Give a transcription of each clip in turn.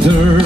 wander.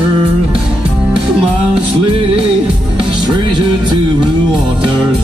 Mindless lady, stranger to blue waters.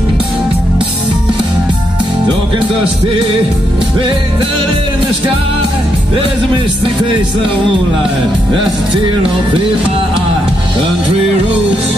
Dark and dusty, painted in the sky. There's a misty taste of moonlight. That's a tear up in my eye. Country roads,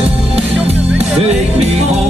take me home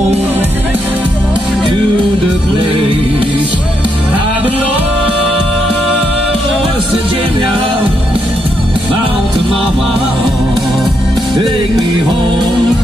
me home.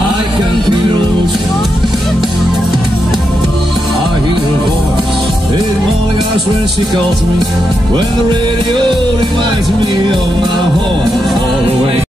I country roads. I hear her voice in my morning when she calls me. When the radio